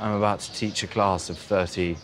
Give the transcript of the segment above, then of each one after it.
I'm about to teach a class of 30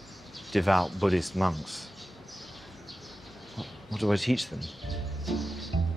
devout Buddhist monks. What, what do I teach them?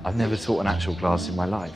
I've never taught an actual class in my life.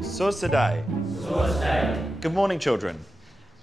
Susadai. Good morning, children.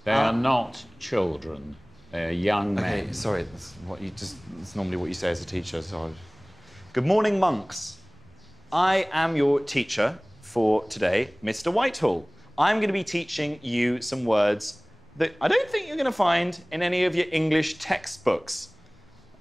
They are uh, not children. They are young men. Okay, sorry, that's what you just it's normally what you say as a teacher, so I've... Good morning, monks. I am your teacher for today, Mr. Whitehall. I'm going to be teaching you some words that I don't think you're going to find in any of your English textbooks,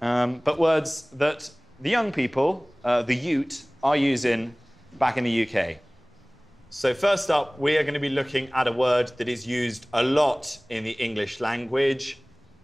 um, but words that the young people, uh, the Ute, are using back in the UK. So first up, we are going to be looking at a word that is used a lot in the English language,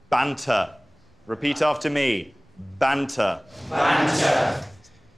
banter. Repeat after me, banter. Banter.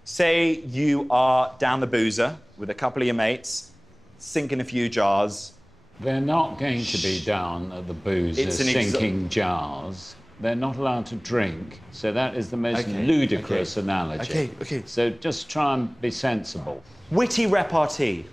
Say you are down the boozer with a couple of your mates, sinking a few jars. They're not going to be down at the boozer It's an sinking jars. They're not allowed to drink. So that is the most Okay, ludicrous okay. analogy. Okay, okay. So just try and be sensible. Witty repartee.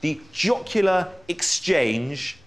The jocular exchange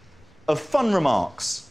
of fun remarks.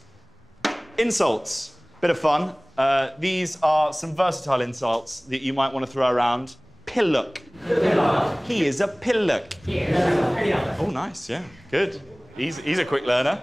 Insults. Bit of fun. Uh, these are some versatile insults that you might want to throw around. pillock. Pillock. He is a pillock. Oh, nice, yeah. Good. He's, he's a quick learner.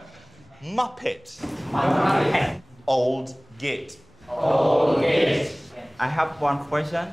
Muppet. Muppet. Old git. Old git. I have one question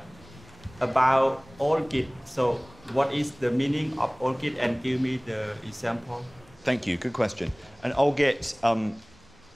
about old git. So, what is the meaning of old git And give me the example. Thank you. Good question. An old git um,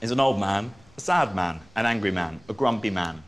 is an old man, a sad man, an angry man, a grumpy man.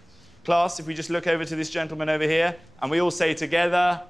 Class, if we just look over to this gentleman over here and we all say together,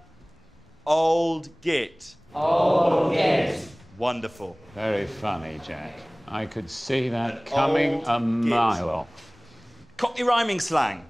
old git. Old git. Wonderful. Very funny, Jack. I could see that coming a git. mile off. Cockney rhyming slang.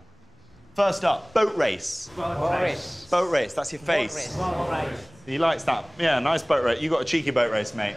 First up, boat race. Boat race. Boat race, that's your face. Boat race. He likes that. Yeah, nice boat race. You got a cheeky boat race, mate.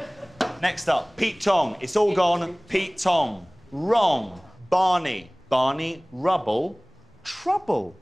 Next up, Pete Tong. It's all gone. Pete Tong. Wrong. Barney. Barney. Rubble. Trouble.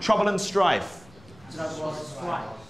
Trouble and strife.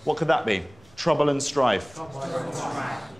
What could that be? Trouble and strife. Trouble and strife.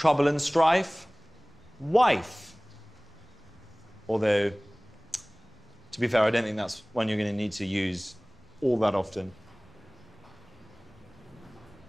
Trouble and strife, wife. Although, to be fair, I don't think that's one you're going to need to use all that often.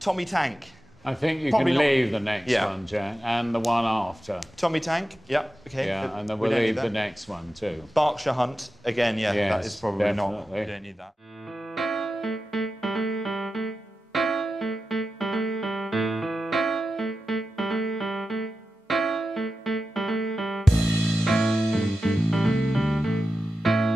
Tommy Tank. I think you Probably can not- leave the next Yeah. one, Jack, and the one after. Tommy Tank. Yep. Okay. Yeah, and then We we'll don't leave the next one too. Berkshire Hunt. Again, yeah, that Yes, is probably not. definitely. We don't need that.